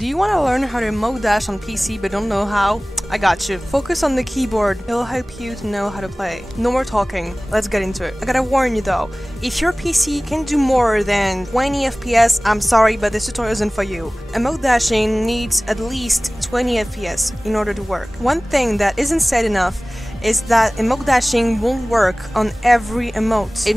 Do you want to learn how to emote dash on PC but don't know how? I got you. Focus on the keyboard, it'll help you to know how to play. No more talking, let's get into it. I gotta warn you though, if your PC can do more than 20 FPS, I'm sorry but this tutorial isn't for you. Emote dashing needs at least 20 FPS in order to work. One thing that isn't said enough is that emote dashing won't work on every emote. It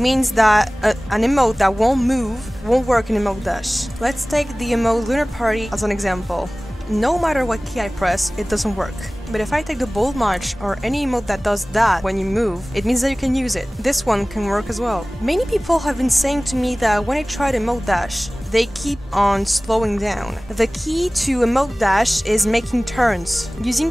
means that a, an emote that won't move won't work in emote dash. Let's take the emote Lunar Party as an example. No matter what key I press, it doesn't work. But if I take the bold march or any emote that does that when you move, it means that you can use it. This one can work as well. Many people have been saying to me that when I to emote dash, they keep on slowing down. The key to emote dash is making turns. Using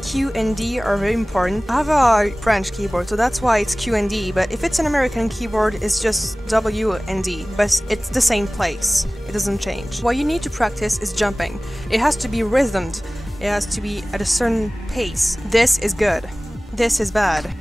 Q and D are very important. I have a French keyboard, so that's why it's Q and D, but if it's an American keyboard, it's just W and D, but it's the same place. It doesn't change. What you need to practice is jumping. It has to be rhythmed. It has to be at a certain pace. This is good. This is bad.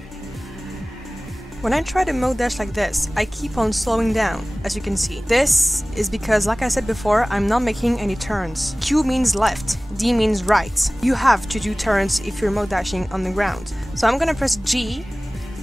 When I try to mode dash like this, I keep on slowing down, as you can see. This is because, like I said before, I'm not making any turns. Q means left, D means right. You have to do turns if you're mode dashing on the ground. So I'm gonna press G,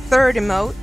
third emote,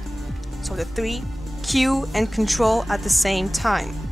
so the 3, Q and Control at the same time.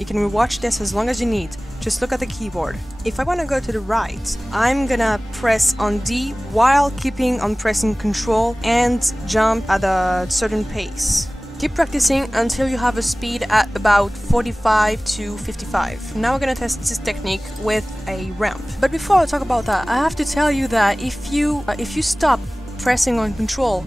You can rewatch this as long as you need. Just look at the keyboard. If I want to go to the right, I'm gonna press on D while keeping on pressing Control and jump at a certain pace. Keep practicing until you have a speed at about 45 to 55. Now we're gonna test this technique with a ramp. But before I talk about that, I have to tell you that if you uh, if you stop pressing on Control,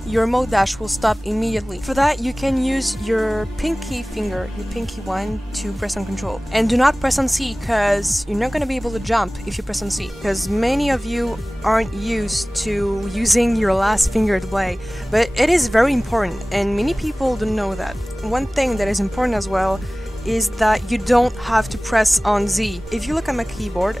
your mode dash will stop immediately. For that, you can use your pinky finger, your pinky one, to press on control. And do not press on C, because you're not going to be able to jump if you press on C, because many of you aren't used to using your last finger to play, but it is very important, and many people don't know that. One thing that is important as well is that you don't have to press on Z. If you look at my keyboard,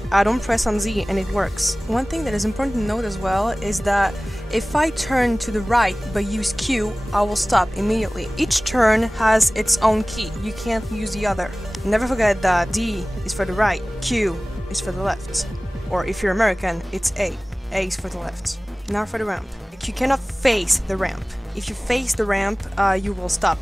I don't press on Z and it works. One thing that is important to note as well is that if I turn to the right but use Q, I will stop immediately. Each turn has its own key, you can't use the other. Never forget that D is for the right, Q is for the left. Or if you're American, it's A. A is for the left. Now for the ramp. You cannot face the ramp. If you face the ramp, uh, you will stop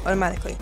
automatically.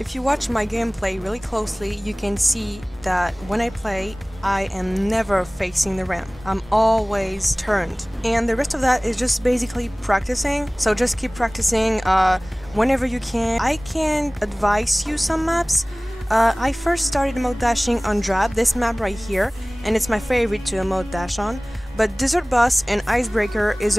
If you watch my gameplay really closely, you can see that when I play, I am never facing the ramp. I'm always turned. And the rest of that is just basically practicing. So just keep practicing uh, whenever you can. I can advise you some maps. Uh, I first started emote dashing on Drab, this map right here, and it's my favorite to emote dash on but Desert Bus and Icebreaker is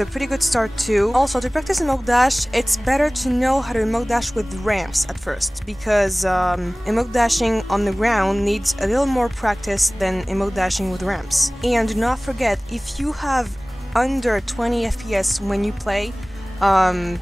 a pretty good start too. Also, to practice emote dash, it's better to know how to emote dash with ramps at first, because um, emote dashing on the ground needs a little more practice than emote dashing with ramps. And do not forget, if you have under 20 FPS when you play, um,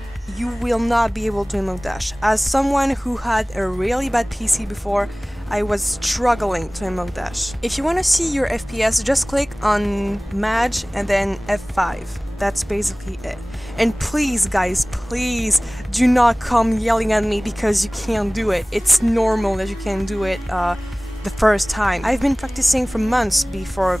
you will not be able to emote dash. As someone who had a really bad PC before, I was struggling to emote dash. If you want to see your FPS, just click on Maj and then F5. That's basically it. And please, guys, please do not come yelling at me because you can't do it. It's normal that you can't do it uh, the first time. I've been practicing for months before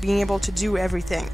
being able to do everything.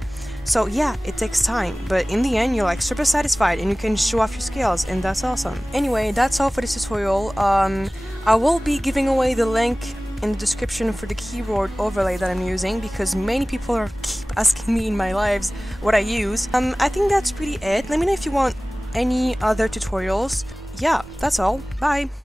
So yeah, it takes time, but in the end you're like super satisfied and you can show off your skills and that's awesome. Anyway, that's all for this tutorial. Um, I will be giving away the link in the description for the keyboard overlay that I'm using because many people are keep asking me in my lives what I use. Um, I think that's pretty it. Let me know if you want any other tutorials. Yeah, that's all. Bye!